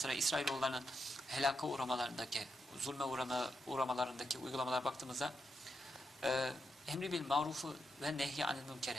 Mesela İsrailoğullarının helaka uğramalarındaki, zulme uğrama, uğramalarındaki uygulamalara baktığımızda e, emri bil marufu ve nehy anil münkeri.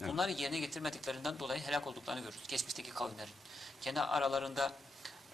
Evet. Bunları yerine getirmediklerinden dolayı helak olduklarını görürüz. Geçmişteki kavimlerin. Kendi aralarında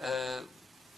e,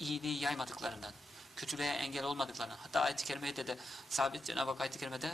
iyiliği yaymadıklarından, kötülüğe engel olmadıklarından. Hatta ayet-i kerimede de sabit Cenab-ı Hak ayet-i kerimede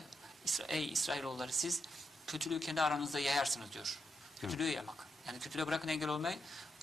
ey İsrailoğulları siz kötülüğü kendi aranızda yayarsınız diyor. Kötülüğü yaymak. Yani kötülüğe bırakın engel olmayı.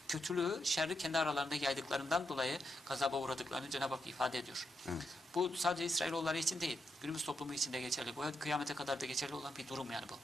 Kötülüğü, şerri kendi aralarında yaydıklarından dolayı gazaba uğradıklarını Cenab-ı Hak ifade ediyor. Evet. Bu sadece İsrailoğulları için değil, günümüz toplumu için de geçerli. Bu kıyamete kadar da geçerli olan bir durum yani bu.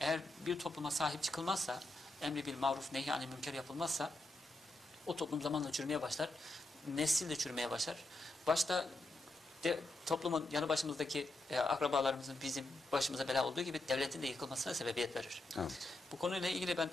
Eğer bir topluma sahip çıkılmazsa, emri bil maruf nehy anil münker yapılmazsa, o toplum zamanla çürümeye başlar, nesil de çürümeye başlar. Başta de, toplumun yanı başımızdaki e, akrabalarımızın bizim başımıza bela olduğu gibi devletin de yıkılmasına sebebiyet verir. Evet. Bu konuyla ilgili ben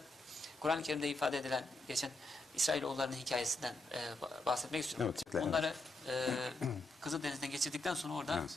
Kur'an-ı Kerim'de ifade edilen geçen İsrailoğullarının hikayesinden e, ba- bahsetmek istiyorum. Evet, evet. Onları e, Kızıldeniz'den geçirdikten sonra orada Evet.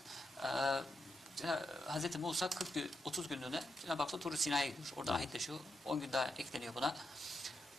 e, Hazreti Musa 40 gün, 30 günlüğüne Cenab-ı Hak'la Tur Sina'ya gidiyor. Orada ahitleşiyor. 10 gün daha ekleniyor buna.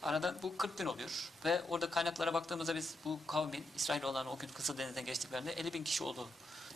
Arada bu 40 gün oluyor. Ve orada kaynaklara baktığımızda biz bu kavmin, İsrailoğulların o gün Kızıldeniz'den geçtiklerinde 50 bin kişi olduğu.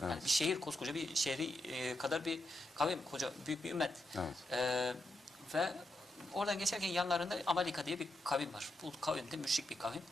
Yani Evet. bir şehir, koskoca bir şehri e, kadar bir kavim, koca büyük bir ümmet. Evet. Ee, ve oradan geçerken yanlarında Amalika diye bir kavim var. Bu kavim de müşrik bir kavim.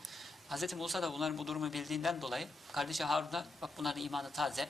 Hz. Musa da bunların bu durumu bildiğinden dolayı kardeşi Harun'a bak bunların imanı taze.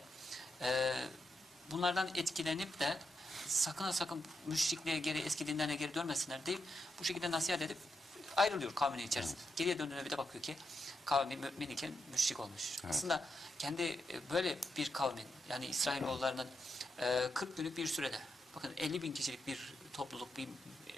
Ee, bunlardan etkilenip de sakın sakın müşrikliğe geri eski dinlerine geri dönmesinler deyip bu şekilde nasihat edip ayrılıyor kavminin içerisinde. Geriye döndüğünde bir de bakıyor ki kavmi mümin iken müşrik olmuş. Evet. Aslında kendi e, böyle bir kavmin yani İsrailoğullarının e, 40 günlük bir sürede bakın 50 bin kişilik bir topluluk, bir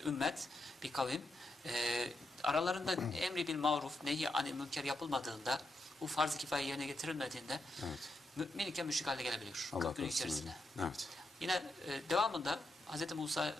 ümmet, bir kavim e, aralarında emri bil maruf, nehy anil münker yapılmadığında bu farz-ı kifaye yerine getirilmediğinde Evet. mümin iken müşrik hale gelebiliyor. Allah 40 gün içerisinde. Evet. Yine e, devamında Hz. Musa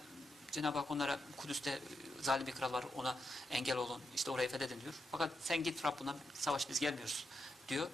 Cenab-ı Hak onlara Kudüs'te e, zalim bir kral var ona engel olun işte orayı fethedin diyor. Fakat sen git Rabbuna savaş biz gelmiyoruz diyor.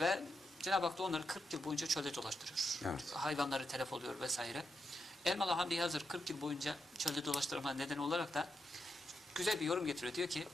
Ve Cenab-ı Hak da onları 40 yıl boyunca çölde dolaştırıyor. Evet. Hayvanları telef oluyor vesaire. Elmalı Hamdi Hazır 40 yıl boyunca çölde dolaştırma nedeni olarak da güzel bir yorum getiriyor. Diyor ki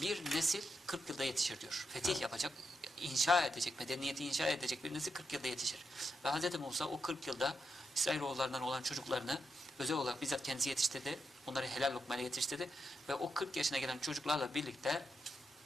bir nesil 40 yılda yetişir diyor. Fetih yapacak, inşa edecek, medeniyeti inşa edecek bir nesil 40 yılda yetişir. Ve Hz. Musa o 40 yılda İsrailoğullarından olan çocuklarını özel olarak bizzat kendisi yetiştirdi. Onları helal lokmayla yetiştirdi. Ve o 40 yaşına gelen çocuklarla birlikte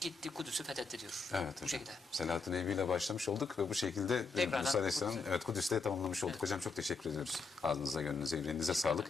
gitti Kudüs'ü fethetti diyor. Evet Bu hocam. şekilde. Selahattin Eyüp ile başlamış olduk ve bu şekilde Tekrardan Musa Aleyhisselam Kudüs'e. evet Kudüs'te tamamlamış olduk. Hocam çok teşekkür ediyoruz. Ağzınıza, gönlünüze, yüreğinize sağlık.